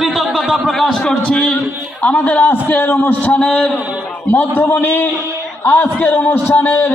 কৃতজ্ঞতা প্রকাশ করছি। আমাদের আজকের অনুষ্ঠানের মধ্যমণি, আজকের অনুষ্ঠানের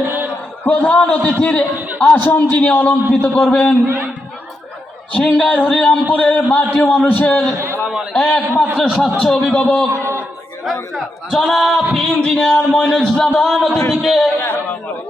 প্রধান অতিথির আসন যিনি অলঙ্কৃত করবেন সিংগার হরিরামপুরের মাটি মানুষের একমাত্র স্বচ্ছ অভিভাবক, জনাব ইঞ্জিনিয়ার মইনুল প্রধান অতিথিকে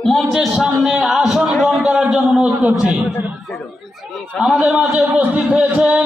মঞ্চের সামনে আসন গ্রহণ করার জন্য অনুরোধ করছি। আমাদের মাঝে উপস্থিত হয়েছেন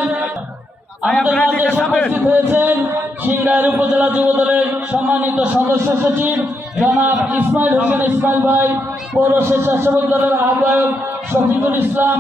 উপস্থিত হয়েছেন সিংগাইর উপজেলা যুব দলের সম্মানিত সদস্য সচিব জনাব ইসমাইল হোসেন ইসমাইল ভাই পৌর স্বেচ্ছাসেবক দলের আহ্বায়ক শফিকুল ইসলাম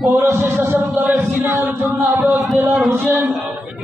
পৌর স্বেচ্ছাসেবক দলের সিনিয়র যুগ্ম আহ্বায়ক দেলার হোসেন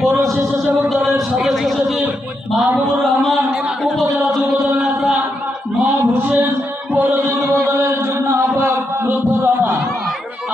পৌর স্বেচ্ছাসেবক দলের সদস্য সচিব মাহবুবুর রহমান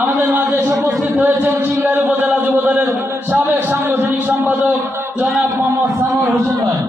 আমাদের মাঝে উপস্থিত হয়েছেন সিঙ্গার উপজেলা যুব দলের সাবেক সাংগঠনিক সম্পাদক জনাব মোহাম্মদ সানোয়ার হোসেন ভাই।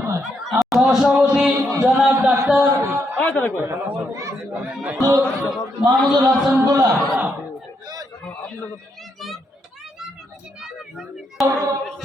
সহসভাপতি জনাব ডাক্তার মাহমুদুল হাসান গোলা।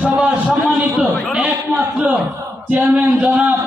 সবার সম্মানিত একমাত্র চেয়ারম্যান জনাব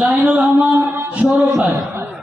জাহিনুর রহমান সৌরভ ভাই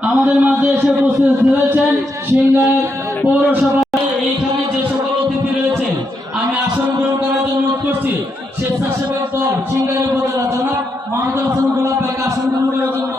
আমাদের মাঝে এসে উপস্থিত হয়েছেন সিংহায় পৌরসভায়। এইখানে যে সকল অতিথি রয়েছেন, আমি আসন গ্রহণ করার জন্য অনুরোধ করছি। স্বেচ্ছাসেবক দল সিংহাই উপজেলা জনাব মোহাম্মদ হাসান গোলাপ ভাইকে আসন গ্রহণ করার জন্য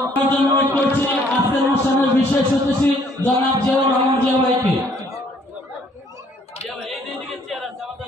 অনুরোধ করছি। আজকের অনুষ্ঠানের বিশেষ অতিথি জনাব জিয়াউর রহমান জিয়া ভাইকে।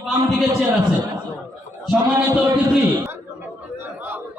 বাম দিকে চেয়ার আছে। সম্মানিত অতিথি